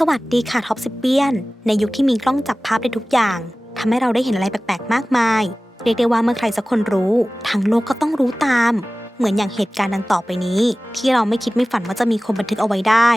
สวัสดีค่ะท็อปสิบเปียน ในยุคที่มีกล้องจับภาพได้ทุกอย่างทำให้เราได้เห็นอะไรแปลกๆ มากมาย เรียกได้ว่าเมื่อใครสักคนรู้ ทั้งโลกก็ต้องรู้ตาม เหมือนอย่างเหตุการณ์ดังต่อไปนี้ ที่เราไม่คิดไม่ฝันว่าจะมีคนบันทึกเอาไว้ได้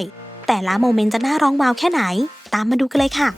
แต่ละโมเมนต์จะน่าร้องว้าวแค่ไหน ตามมาดูกันเลยค่ะ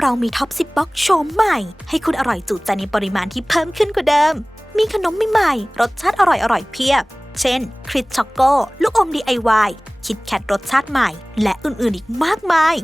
เรามีท็อป10บ็อกโชมใหม่ ให้คุณอร่อยจุใจในปริมาณที่เพิ่มขึ้นกว่าเดิม มีขนมใหม่ๆรสชาติอร่อยๆเพียบ เช่นคริสช็อกโกลูกอม DIY คิดแคทรสชาติใหม่ และอื่นๆอีกมากมาย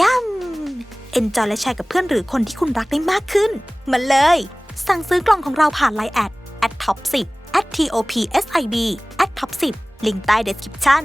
ย่ำเอนจอยและแชร์กับเพื่อนหรือคนที่คุณรักได้มากขึ้น มาเลย สั่งซื้อกล่องของเราผ่านไลน์แอด at top 10 at top sib at top 10ลิงก์ใต้ description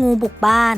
งูบุกบ้าน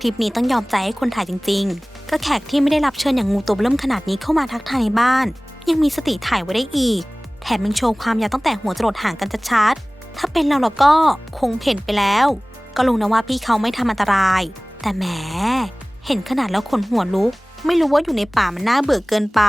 คลิปนี้ต้องยอมใจให้คนถ่ายจริง ๆ ก็แขกที่ไม่ได้รับเชิญอย่างงูตัวเริ่มขนาดนี้เข้ามาทักทายในบ้าน ยังมีสติถ่ายไว้ได้อีก แถมยังโชว์ความยาวตั้งแต่หัวจรดห่างกันชัดๆ ถ้าเป็นเราเราก็คงเพ่นไปแล้ว ก็รู้นะว่าพี่เขาไม่ทำอันตราย แต่แหม เห็นขนาดแล้วขนหัวลุก ไม่รู้ว่าอยู่ในป่ามันน่าเบื่อเกินไป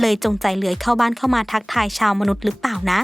เลยจงใจเลื้อยเข้าบ้านเข้ามาทักทายชาวมนุษย์หรือเปล่านะ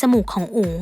จมูกของอุ๋ง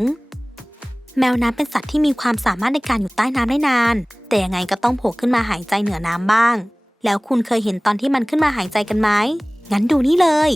แมวน้ำเป็นสัตว์ที่มีความสามารถในการอยู่ใต้น้ำได้นาน แต่ยังไงก็ต้องโผล่ขึ้นมาหายใจเหนือน้ำบ้าง แล้วคุณเคยเห็นตอนที่มันขึ้นมาหายใจกันไหม งั้นดูนี่เลย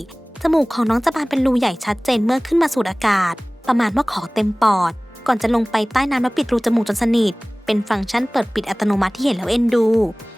จมูกของน้องจะบานเป็นรูใหญ่ชัดเจนเมื่อขึ้นมาสูดอากาศ ประมาณว่าขอเต็มปอด ก่อนจะลงไปใต้น้ำแล้วปิดรูจมูกจนสนิท เป็นฟังก์ชันเปิดปิดอัตโนมัติที่เห็นแล้วเอ็นดู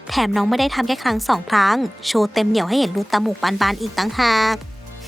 แถมน้องไม่ได้ทำแค่ครั้งสองครั้ง โชว์เต็มเหนียวให้เห็นรูตมูกบานๆอีกตั้งหาก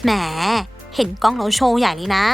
แหม เห็นกล้องแล้วโชว์ใหญ่เลยนะ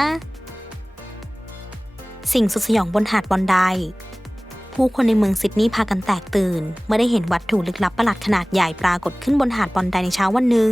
สิ่งสุดสยองบนหาดบอนไดผู้คนในเมืองซิดนีย์พากันแตกตื่น เมื่อได้เห็นวัตถุลึกลับประหลาดขนาดใหญ่ปรากฏขึ้นบนหาดบอนไดในเช้าวันหนึ่ง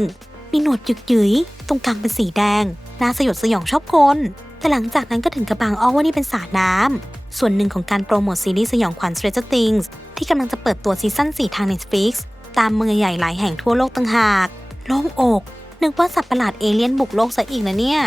มีหนวดหยึกหยุยตรงกลางเป็นสีแดง น่าสยดสยองชอบคนแต่หลังจากนั้นก็ถึงกระบางอ้อว่านี่เป็นสระน้ำส่วนหนึ่งของการโปรโมทซีรีส์สยองขวัญ Stranger Things ที่กำลังจะเปิดตัวซีซั่น4 ทาง Netflix ตามเมืองใหญ่หลายแห่งทั่วโลกต่างหาก โล่งอก นึกว่าสัตว์ประหลาดเอเลี่ยนบุกโลกซะอีกนะเนี่ย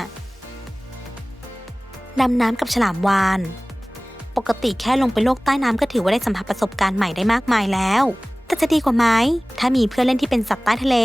ดำน้ำกับฉลามวาน ปกติแค่ลงไปโลกใต้น้ำก็ถือว่าได้สัมผัสประสบการณ์ใหม่ได้มากมายแล้ว แต่จะดีกว่าไหมถ้ามีเพื่อนเล่นที่เป็นสัตว์ใต้ทะเล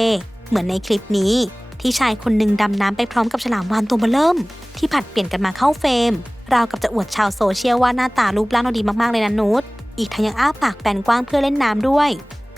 เหมือนในคลิปนี้ ที่ชายคนหนึ่งดำน้ำไปพร้อมกับฉลามวานตัวเบอเริ่ม ที่ผัดเปลี่ยนกันมาเข้าเฟรมราวกับจะอวดชาวโซเชียลว่าหน้าตารูปร่างเราดีมากๆเลยนะนุชอีกทั้งยังอ้าปากแปนกว้างเพื่อเล่นน้ำด้วย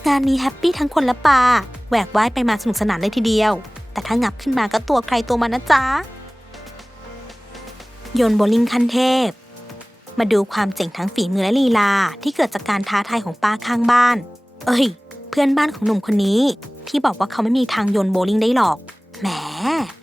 งานนี้แฮปปี้ทั้งคนและปลาแหวกว่ายไปมาสนุกสนานเลยทีเดียว แต่ถ้างับขึ้นมาก็ตัวใครตัวมันนะจ๊ะโยนโบลิ่งขั้นเทพ มาดูความเจ๋งทั้งฝีมือและลีลาที่เกิดจากการท้าทายของป้าข้างบ้าน เอ้ย เพื่อนบ้านของหนุ่มคนนี้ ที่บอกว่าเขาไม่มีทางโยนโบลิ่งได้หรอก แหม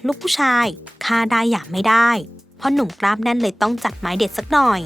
ลูกผู้ชายฆ่าได้อย่างไม่ได้ เพราะหนุ่มกล้ามแน่นเลยต้องจัดไม้เด็ดสักหน่อย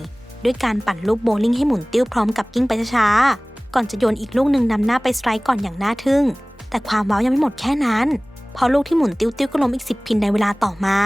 ด้วยการปั่นลูกโบลิ่งให้หมุนติ้วพร้อมกับกิ้งไปช้าๆ ก่อนจะโยนอีกลูกหนึ่งนำหน้าไปสไตร์ก่อนอย่างน่าทึ่ง แต่ความว้าวยังไม่หมดแค่นั้นเพราะลูกที่หมุนติ้วติ้วก็ล้มอีกสิบพินในเวลาต่อมา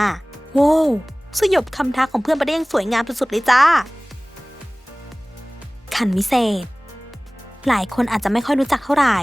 โว้วสยบคำท้าของเพื่อนไปได้อย่างสวยงามสุดๆเลยจ้า ขันวิเศษ หลายคนอาจจะไม่ค่อยรู้จักเท่าไหร่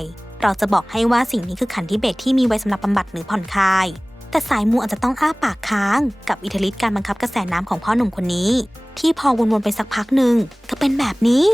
เราจะบอกให้ว่าสิ่งนี้คือขันทิเบตที่มีไว้สำหรับบำบัดหรือผ่อนคลาย แต่สายมูอาจจะต้องอ้าปากค้าง กับอิทธิฤทธิ์การบังคับกระแสน้ำของพ่อหนุ่มคนนี้ ที่พอวนๆไปสักพักหนึ่งก็เป็นแบบนี้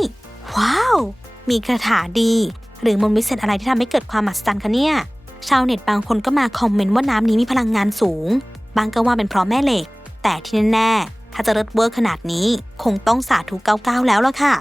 ว้าว มีคาถาดี หรือมนต์วิเศษอะไรที่ทำให้เกิดความมหัศจรรย์คะเนี่ยชาวเน็ตบางคนก็มาคอมเมนต์ว่าน้ำนี้มีพลังงานสูง บางก็ว่าเป็นเพราะแม่เหล็ก แต่ที่แน่ๆถ้าจะเลิศเวอร์ขนาดนี้ คงต้องสาธุ99แล้วล่ะค่ะ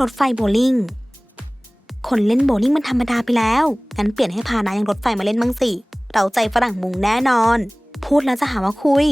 รถไฟโบลิ่ง คนเล่นโบว์ลิ่งมันธรรมดาไปแล้ว งั้นเปลี่ยนให้พานายังรถไฟมาเล่นบ้างสิ เราใจฝรั่งมุงแน่นอน พูดแล้วจะหาว่าคุย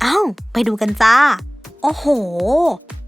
เอ้าไปดูกันจ้า โอ้โห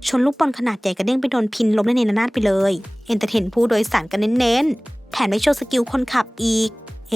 ชนลูกบอลขนาดใหญ่กระเด้งไปโดนพินล้มในในรนาดไปเลย เอนเตอร์เทนผู้โดยสารกันเน้นๆ แถมได้โชว์สกิลคนขับอีก เอ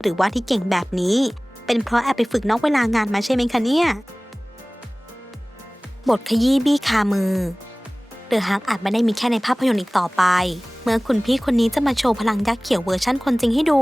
หรือว่าที่เก่งแบบนี้ เป็นเพราะแอบไปฝึกนอกเวลางานมาใช่ไหมคะเนี่ย บทขยี้บี้คามือเดอะฮักอาจไม่ได้มีแค่ในภาพยนตร์อีกต่อไป เมื่อคุณพี่คนนี้จะมาโชว์พลังยักษ์เขียวเวอร์ชั่นคนจริงให้ดู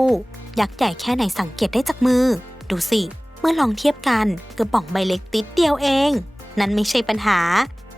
ยักษ์ใหญ่แค่ไหนสังเกตได้จากมือ ดูสิ เมื่อลองเทียบกันกระป๋องใบเล็กติดเดียวเอง นั่นไม่ใช่ปัญหา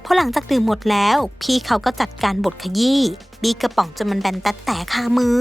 เพราะหลังจากดื่มหมดแล้ว พี่เขาก็จัดการบดขยี้บีกระป๋องจนมันแบนแต่แต่คามือ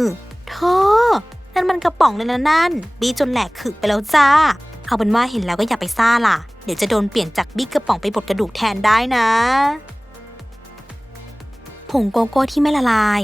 เธอนั่นมันกระป๋องเลยนะนั่น บีจนแหลกขึกไปแล้วจ้า เอาเป็นว่าเห็นแล้วก็อย่าไปซ่าล่ะ เดี๋ยวจะโดนเปลี่ยนจากบิ๊กกระป๋องไปบดกระดูกแทนได้นะผงโกโก้ที่ไม่ละลาย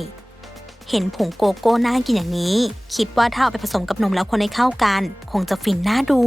เห็นผงโกโก้น่ากินอย่างนี้ คิดว่าถ้าเอาไปผสมกับนมแล้วคนให้เข้ากัน คงจะฟินน่าดู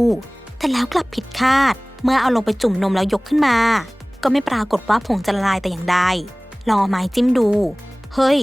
แต่แล้วกลับผิดคาด เมื่อเอาลงไปจุ่มนมแล้วยกขึ้นมา ก็ไม่ปรากฏว่าผงจะละลายแต่อย่างใด ลองเอาไม้จิ้มดู เฮ้ย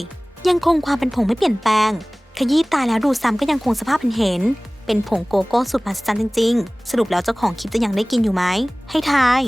ยังคงความเป็นผงไม่เปลี่ยนแปลง ขยี้ตาแล้วดูซ้ำก็ยังคงสภาพเป็นเห็น เป็นผงโกโก้สุดมหัศจรรย์จริง ๆ สรุปแล้วเจ้าของคลิปจะยังได้กินอยู่ไหม ให้ทาย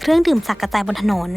เครื่องดื่มสักกระจายบนถนน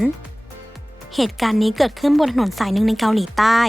เหตุการณ์นี้เกิดขึ้นบนถนนสายหนึ่งในเกาหลีใต้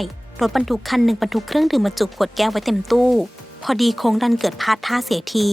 รถบรรทุกคันหนึ่งบรรทุกเครื่องดื่มบรรจุขวดแก้วไว้เต็มตู้ พอดีโค้งดันเกิดพลาดท่าเสียที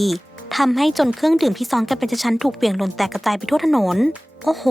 ทำให้จนเครื่องดื่มที่ซ้อนกันเป็นชั้นถูกเหวี่ยงหล่นแตกกระจายไปทั่วถนน โอ้โห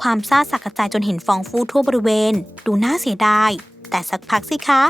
ความซ่าสักกระจายจนเห็นฟองฟูทั่วบริเวณ ดูน่าเสียดาย แต่สักพักสิคะ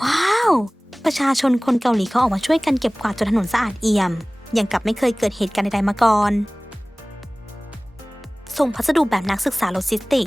ว้าว ประชาชนคนเกาหลีเขาออกมาช่วยกันเก็บกวาดจนถนนสะอาดเอี่ยมอย่างกับไม่เคยเกิดเหตุการณ์ใดๆมาก่อนส่งพัสดุแบบนักศึกษาโลจิสติก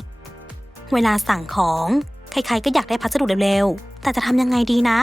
เวลาสั่งของ ใครๆก็อยากได้พัสดุเร็วๆ แต่จะทำยังไงดีนะ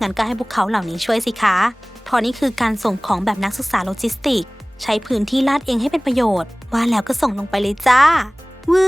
งั้นก็ให้พวกเขาเหล่านี้ช่วยสิคะ เพราะนี่คือการส่งของแบบนักศึกษาโลจิสติก ใช้พื้นที่ลาดเองให้เป็นประโยชน์ ว่าแล้วก็ส่งลงไปเลยจ้าวื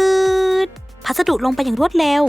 ดพัสดุลงไปอย่างรวดเร็ว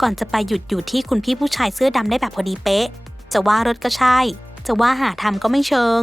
ก่อนจะไปหยุดอยู่ที่คุณพี่ผู้ชายเสื้อดำได้แบบพอดีเป๊ะ จะว่ารถก็ใช่ จะว่าหาทำก็ไม่เชิง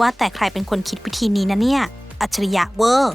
ว่าแต่ใครเป็นคนคิดวิธีนี้นะเนี่ย อัจฉริยะเวอร์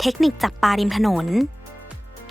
เทคนิคจับปลาริมถนน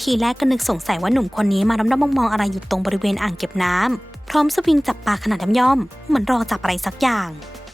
ทีแรกก็นึกสงสัยว่าหนุ่มคนนี้มาด้อมๆมองๆอะไรอยู่ตรงบริเวณอ่างเก็บน้ำพร้อมสวิงจับปลาขนาดย่อมๆเหมือนรอจับอะไรสักอย่าง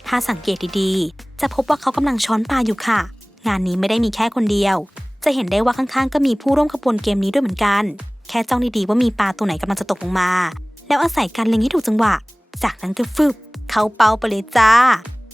ถ้าสังเกตดีๆ จะพบว่าเขากำลังช้อนปลาอยู่ค่ะ งานนี้ไม่ได้มีแค่คนเดียว จะเห็นได้ว่าข้างๆ ก็มีผู้ร่วมขบวนเกมนี้ด้วยเหมือนกัน แค่จ้องดีๆว่ามีปลาตัวไหนกำลังจะตกลงมา แล้วอาศัยการเล็งให้ถูกจังหวะ จากนั้นก็ฟึบเข้าเป้าไปเลยจ้า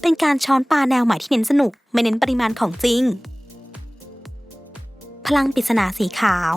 เป็นการช้อนปลาแนวใหม่ที่เน้นสนุก ไม่เน้นปริมาณของจริง พลังปริศนาสีขาว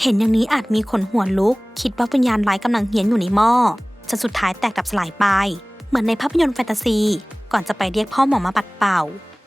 เห็นอย่างนี้อาจมีขนหัวลุก คิดว่าวิญญาณร้ายกำลังเฮี้ยนอยู่ในหม้อจนสุดท้ายแตกดับสลายไป เหมือนในภาพยนตร์แฟนตาซี ก่อนจะไปเรียกพ่อหมอมาปัดเป่า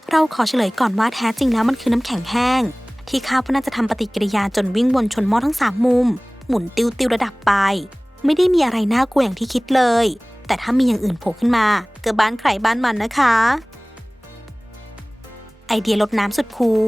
เราขอเฉลยก่อนว่าแท้จริงแล้วมันคือน้ำแข็งแห้ง ที่คาดว่าน่าจะทำปฏิกิริยาจนวิ่งวนชนหม้อทั้งสามมุม หมุนติวติวระดับไป ไม่ได้มีอะไรน่ากลัวอย่างที่คิดเลย แต่ถ้ามีอย่างอื่นโผล่ขึ้นมาเก็บ้านใครบ้านมันนะคะ ไอเดียลดน้ำสุดคูล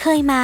เคยไหม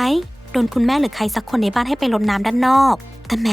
โดนคุณแม่หรือใครสักคนในบ้านให้ไปรดน้ำด้านนอก แต่แหม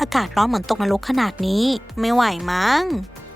อากาศร้อนเหมือนตกนรกขนาดนี้ ไม่ไหวมั้ง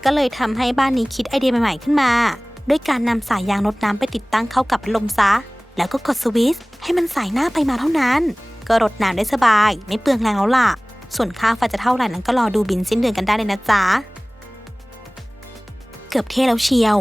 ก็เลยทำให้บ้านนี้คิดไอเดียใหม่ๆขึ้นมา ด้วยการนำสายยางรดน้ำไปติดตั้งเข้ากับลมซะ แล้วก็กดสวิตช์ให้มันสายหน้าไปมาเท่านั้น ก็รดน้ำได้สบาย ไม่เปลืองแรงแล้วล่ะ ส่วนค่าไฟจะเท่าไหร่นั้นก็รอดูบินสิ้นเดือนกันได้เลยนะจ๊ะ เกือบเท่แล้วเชียว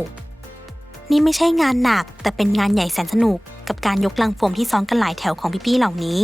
นี่ไม่ใช่งานหนักแต่เป็นงานใหญ่แสนสนุก กับการยกลังโฟมที่ซ้อนกันหลายแถวของพี่ๆเหล่านี้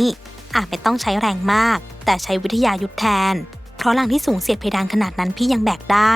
อาจไม่ต้องใช้แรงมาก แต่ใช้วิทยายุทธแทน เพราะลังที่สูงเสียดเพดานขนาดนั้นพี่ยังแบกได้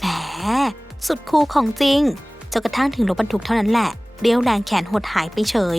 แหมสุดคูลของจริงจนกระทั่งถึงรถบรรทุกเท่านั้นแหละเรียวแรงแขนหดหายไปเฉย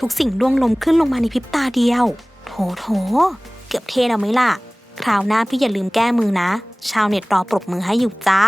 ทุกสิ่งร่วงลมขึ้นลงมาในพริบตาเดียว โถโถ เกือบเท่แล้วไหมล่ะ คราวหน้าพี่อย่าลืมแก้มือนะ ชาวเน็ตรอปรบมือให้อยู่จ้า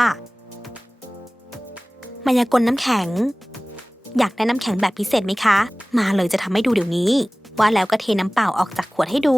มายากลน้ำแข็ง อยากได้น้ำแข็งแบบพิเศษไหมคะ มาเลยจะทำให้ดูเดี๋ยวนี้ ว่าแล้วก็เทน้ำเปล่าออกจากขวดให้ดู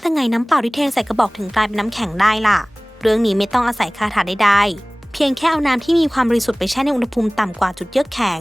แต่ไงน้ำเปล่าที่เทใส่กระบอกถึงกลายเป็นน้ำแข็งได้ล่ะ เรื่องนี้ไม่ต้องอาศัยคาถาใดๆ เพียงแค่เอาน้ำที่มีความบริสุทธิ์ไปแช่ในอุณหภูมิต่ำกว่าจุดเยือกแข็ง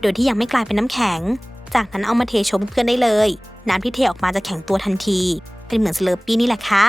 โดยที่ยังไม่กลายเป็นน้ำแข็ง จากนั้นเอามาเทโชว์เพื่อนได้เลย น้ำที่เทออกมาจะแข็งตัวทันที เป็นเหมือนสเลอร์ปี้นี่แหละค่ะ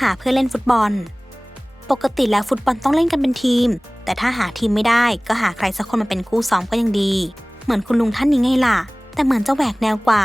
หาเพื่อเล่นฟุตบอล ปกติแล้วฟุตบอลต้องเล่นกันเป็นทีม แต่ถ้าหาทีมไม่ได้ก็หาใครสักคนมาเป็นคู่ซ้อมก็ยังดี เหมือนคุณลุงท่านนี้ไงล่ะ แต่เหมือนจะแหวกแนวกว่า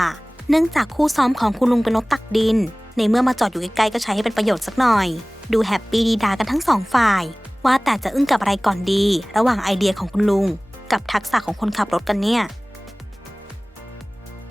เนื่องจากคู่ซ้อมของคุณลุงเป็นรถตักดิน ในเมื่อมาจอดอยู่ใกล้ๆก็ใช้ให้เป็นประโยชน์สักหน่อย ดูแฮปปี้ดีดากันทั้งสองฝ่าย ว่าแต่จะอึ้งกับอะไรก่อนดี ระหว่างไอเดียของคุณลุง กับทักษะของคนขับรถกันเนี่ย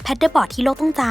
แพดเดิลบอร์ดที่โลกต้องจ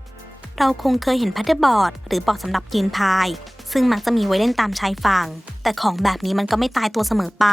ำเราคงเคยเห็นแพดเดิลบอร์ดหรือบอร์ดสำหรับยืนพาย ซึ่งมักจะมีไว้เล่นตามชายฝั่ง แต่ของแบบนี้มันก็ไม่ตายตัวเสมอไป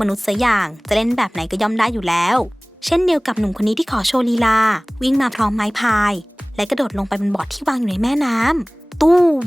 มนุษย์เสียอย่างจะเล่นแบบไหนก็ย่อมได้อยู่แล้ว เช่นเดียวกับหนุ่มคนนี้ที่ขอโชว์ลีลา วิ่งมาพร้อมไม้พาย และกระโดดลงไปบนบอร์ดที่วางอยู่ในแม่น้ำตุ้ม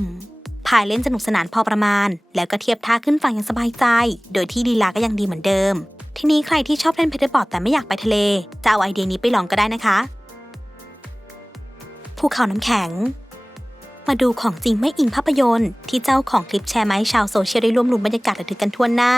พายเล่นสนุกสนานพอประมาณ แล้วก็เทียบท่าขึ้นฝั่งอย่างสบายใจ โดยที่ลีลาก็ยังดีเหมือนเดิม ทีนี้ใครที่ชอบเล่นเพดบอร์ดแต่ไม่อยากไปทะเลจะเอาไอเดียนี้ไปลองก็ได้นะคะภูเขาน้ำแข็ง มาดูของจริงไม่อิงภาพยนตร์ ที่เจ้าของคลิปแชร์มาให้ชาวโซเชียลได้ร่วมรุ้นบรรยากาศระทึกกันทั่วหน้า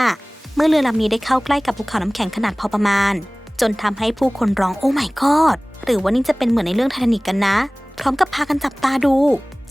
เมื่อเรือลำนี้ได้เข้าใกล้กับภูเขาน้ำแข็งขนาดพอประมาณ จนทำให้ผู้คนร้องโอ้ my god หรือว่านี่จะเป็นเหมือนในเรื่องไททานิกกันนะ พร้อมกับพากันจับตาดู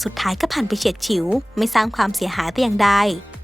สุดท้ายก็ผ่านไปเฉียดฉิว ไม่สร้างความเสียหายแต่อย่างใด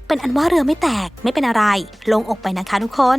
เป็นอันว่าเรือไม่แตกไม่เป็นอะไรลงอกไปนะคะทุกคน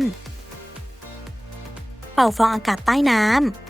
เป่าฟองอากาศใต้น้ำ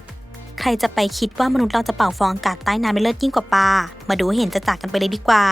ใครจะไปคิดว่ามนุษย์เราจะเป่าฟองอากาศใต้น้ำได้เลิศยิ่งกว่าปลา มาดูเห็นจะจากกันไปเลยดีกว่า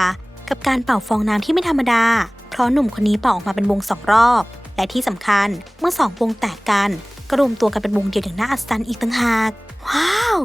กับการเป่าฟองน้ำที่ไม่ธรรมดา เพราะหนุ่มคนนี้เป่าออกมาเป็นวงสองรอบ และที่สำคัญเมื่อสองวงแตกกันก็รวมตัวกันเป็นวงเดียวอย่างน่าอัศจรรย์อีกต่างหาก ว้าว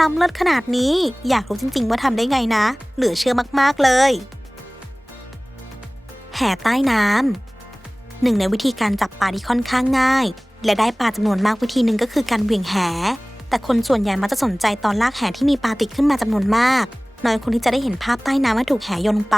ล้ำเลิศขนาดนี้ อยากรู้จริง ๆ ว่าทำได้ไงนะ เหลือเชื่อมากๆเลยแห่ใต้น้ำหนึ่งในวิธีการจับปลาที่ค่อนข้างง่าย และได้ปลาจำนวนมากวิธีหนึ่งก็คือการเหวี่ยงแห แต่คนส่วนใหญ่มักจะสนใจตอนลากแหที่มีปลาติดขึ้นมาจำนวนมาก น้อยคนที่จะได้เห็นภาพใต้น้ำว่าถูกแหยนลงไป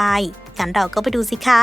งั้นเราก็ไปดูสิคะ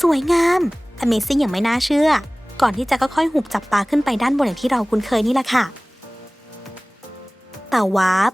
สวยงาม Amazing อย่างไม่น่าเชื่อ ก่อนที่จะค่อยๆหุบจับปลาขึ้นไปด้านบนอย่างที่เราคุ้นเคยนี่แหละค่ะเต่าวาร์ป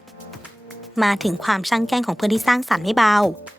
มาถึงความช่างแกล้งของเพื่อนที่สร้างสรรค์ไม่เบา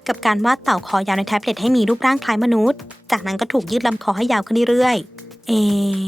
กับการวาดเต่าคอยาวในแท็บเล็ตให้มีรูปร่างคล้ายมนุษย์ จากนั้นก็ถูกยืดลำคอให้ยาวขึ้นเรื่อยๆ เอ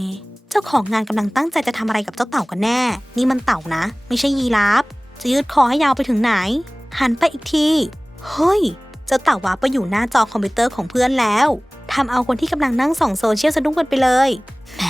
ะ จ้าของงานกำลังตั้งใจจะทำอะไรกับเจ้าเต่ากันแน่ นี่มันเต่านะ ไม่ใช่ยีราฟจะยืดคอให้ยาวไปถึงไหน หันไปอีกที เฮ้ย เจ้าเต่าวาร์ปไปอยู่หน้าจอคอมพิวเตอร์ของเพื่อนแล้วทำเอาคนที่กำลังนั่งส่องโซเชียลสะดุ้งกันไปเลย แหม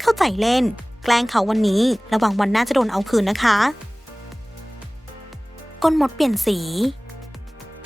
เข้าใจเล่น แกล้งเขาวันนี้ ระวังวันหน้าจะโดนเอาคืนนะคะ ก้นมดเปลี่ยนสี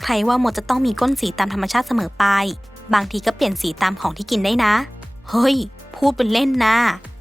ใครว่ามดจะต้องมีก้นสีตามธรรมชาติเสมอไป บางทีก็เปลี่ยนสีตามของที่กินได้นะ เฮ้ย พูดเป็นเล่นนะ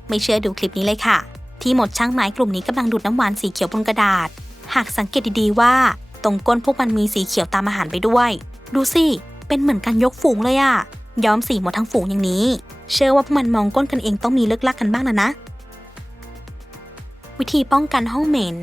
ไม่เชื่อดูคลิปนี้เลยค่ะ ที่หมดช่างไม้กลุ่มนี้กำลังดูดน้ำหวานสีเขียวบนกระดาษ หากสังเกตดีๆว่า ตรงก้นพวกมันมีสีเขียวตามอาหารไปด้วย ดูสิ เป็นเหมือนกันยกฝูงเลยอะย้อมสีหมดทั้งฝูงอย่างนี้ เชื่อว่าพวกมันมองก้นกันเองต้องมีเลิกลักกันบ้างนะนะ วิธีป้องกันห้องเหม็น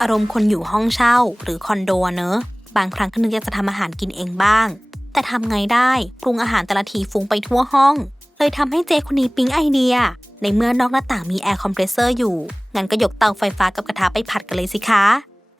อารมณ์คนอยู่ห้องเช่าหรือคอนโดเนอะ บางครั้งก็นึกอยากจะทำอาหารกินเองบ้าง แต่ทำไงได้ปรุงอาหารแต่ละทีฟุ้งไปทั่วห้อง เลยทำให้เจคนนี้ปิ๊งไอเดีย ในเมื่อนอกหน้าต่างมีแอร์คอมเพรสเซอร์อยู่ งั้นก็ยกเตาไฟฟ้ากับกระทะไปผัดกันเลยสิคะ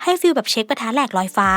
ให้ฟิลแบบเชฟกระทะแหลกลอยฟ้า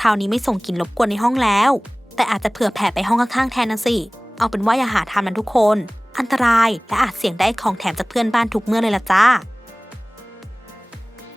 คราวนี้ไม่ส่งกลิ่นรบกวนในห้องแล้ว แต่อาจจะเผื่อแผ่ไปห้องข้างๆแทนนะสิ เอาเป็นว่าอย่าหาทำมันทุกคน อันตรายและอาจเสี่ยงได้ของแถมจากเพื่อนบ้านทุกเมื่อเลยละจ้า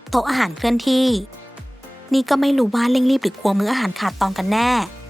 โต๊ะอาหารเคลื่อนที่ นี่ก็ไม่รู้ว่าเร่งรีบหรือกลัวมื้ออาหารขาดตอนกันแน่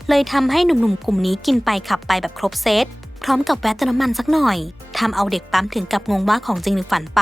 เลยทำให้หนุ่มๆกลุ่มนี้กินไปขับไปแบบครบเซต พร้อมกับแวะเติมน้ำมันสักหน่อยทำเอาเด็กปั๊มถึงกับงงว่าของจริงหรือฝันไป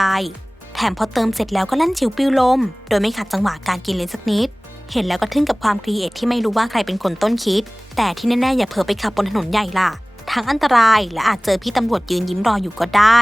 แถมพอเติมเสร็จแล้วก็ลั่นชิวปิวลม โดยไม่ขัดจังหวะการกินเลยสักนิด เห็นแล้วก็ทึ่งกับความครีเอทที่ไม่รู้ว่าใครเป็นคนต้นคิด แต่ที่แน่ๆอย่าเผลอไปขับบนถนนใหญ่ล่ะ ทั้งอันตรายและอาจเจอพี่ตำรวจยืนยิ้มรออยู่ก็ได้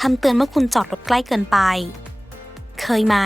คำเตือนเมื่อคุณจอดรถใกล้เกินไป เคยไหม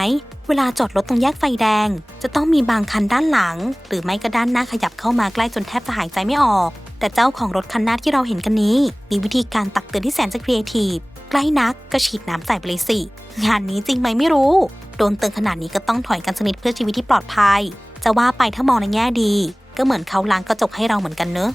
เวลาจอดรถตรงแยกไฟแดง จะต้องมีบางคันด้านหลัง หรือไม่ก็ด้านหน้าขยับเข้ามาใกล้จนแทบจะหายใจไม่ออก แต่เจ้าของรถคันหน้าที่เราเห็นกันนี้ มีวิธีการตักเตือนที่แสนจะครีเอทีฟใกล้นักก็ฉีดน้ำใส่ไปเลยสิ งานนี้จริงไหมไม่รู้ โดนเตือนขนาดนี้ก็ต้องถอยกันสนิดเพื่อชีวิตที่ปลอดภัย จะว่าไปถ้ามองในแง่ดี ก็เหมือนเขาล้างกระจกให้เราเหมือนกันเนอะ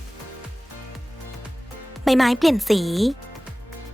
ใบไม้เปลี่ยนสี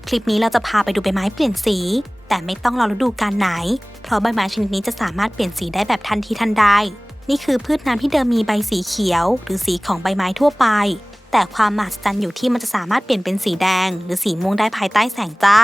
คลิปนี้เราจะพาไปดูใบไม้เปลี่ยนสี แต่ไม่ต้องรอฤดูกาลไหน เพราะใบไม้ชนิดนี้จะสามารถเปลี่ยนสีได้แบบทันทีทันใด นี่คือพืชน้ำที่เดิมมีใบสีเขียว หรือสีของใบไม้ทั่วไป แต่ความมหัศจรรย์อยู่ที่มันจะสามารถเปลี่ยนเป็นสีแดง หรือสีม่วงได้ภายใต้แสงจ้า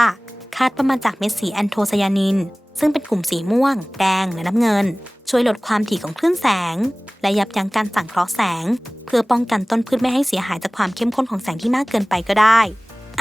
คาดว่ามาจากเม็ดสีแอนโทไซยานิน ซึ่งเป็นกลุ่มสีม่วง แดงและน้ำเงิน ช่วยลดความถี่ของคลื่นแสง และยับยั้งการสั่งเคราะห์แสง เพื่อป้องกันต้นพืชไม่ให้เสียหายจากความเข้มข้นของแสงที่มากเกินไปก็ได้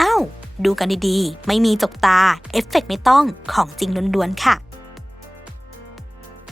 อ้าวดูกันดีๆ ไม่มีจกตา เอฟเฟกต์ไม่ต้องของจริงล้วนๆค่ะ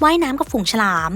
ว่ายน้ำกับฝูงฉลาม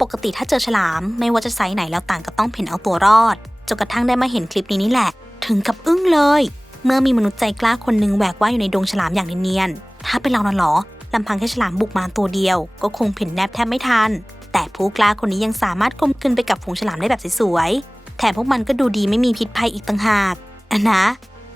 ปกติถ้าเจอฉลาม ไม่ว่าจะไซส์ไหนแล้วต่างก็ต้องเพ่นเอาตัวรอด จนกระทั่งได้มาเห็นคลิปนี้นี่แหละ ถึงกับอึ้งเลย เมื่อมีมนุษย์ใจกล้าคนหนึ่งแหวกว่ายอยู่ในดงฉลามอย่างเนียนๆถ้าเป็นเราน่ะหรอลำพังแค่ฉลามบุกมาตัวเดียว ก็คงเพ่นแนบแทบไม่ทัน แต่ผู้กล้าคนนี้ยังสามารถกลมกลืนไปกับฝูงฉลามได้แบบสวยๆแถมพวกมันก็ดูดีไม่มีพิษภัยอีกต่างหากอะนะ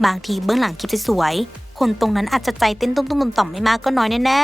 บางทีเบื้องหลังคลิปสวยๆคนตรงนั้นอาจจะใจเต้นตุ้มๆต่อมๆไม่มากก็น้อยแน่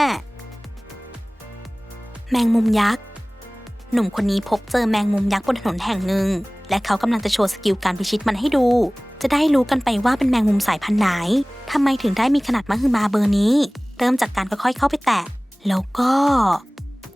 ๆแมงมุมยักษ์หนุ่มคนนี้พบเจอแมงมุมยักษ์บนถนนแห่งหนึ่ง และเขากำลังจะโชว์สกิลการพิชิตมันให้ดู จะได้รู้กันไปว่าเป็นแมงมุมสายพันธุ์ไหนทำไมถึงได้มีขนาดมหึมาเบอร์นี้ เริ่มจากการค่อยๆเข้าไปแตะ แล้วก็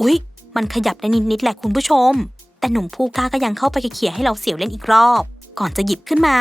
อุ๊ย มันขยับได้นิดๆแหละคุณผู้ชม แต่หนุ่มผู้กล้าก็ยังเข้าไปเขี่ยให้เราเสียวเล่นอีกรอบ ก่อนจะหยิบขึ้นมา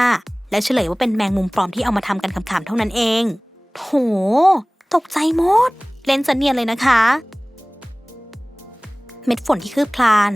และเฉลยว่าเป็นแมงมุมปลอมที่เอามาทำกันขำๆเท่านั้นเองโถตกใจมด เล่นเสนียนเลยนะคะ เม็ดฝนที่คืบคลาน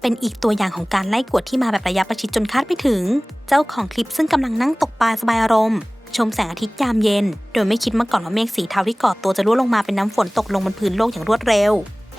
เป็นอีกตัวอย่างของการไล่กวดที่มาแบบระยะประชิดจนคาดไม่ถึง เจ้าของคลิปซึ่งกำลังนั่งตกปลาสบายอารมณ์ ชมแสงอาทิตย์ยามเย็น โดยไม่คิดมาก่อนว่าเมฆสีเทาที่ก่อตัวจะร่วงลงมาเป็นน้ำฝนตกลงบนพื้นโลกอย่างรวดเร็ว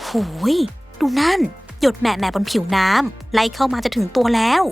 หูย ดูนั่น หยดแหม่แหม่บนผิวน้ำไล่เข้ามาจะถึงตัวแล้ว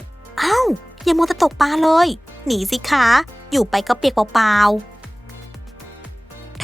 อ้าอย่ามัวแต่ตกปลาเลย หนีสิคะ อยู่ไปก็เปียกเปล่าๆ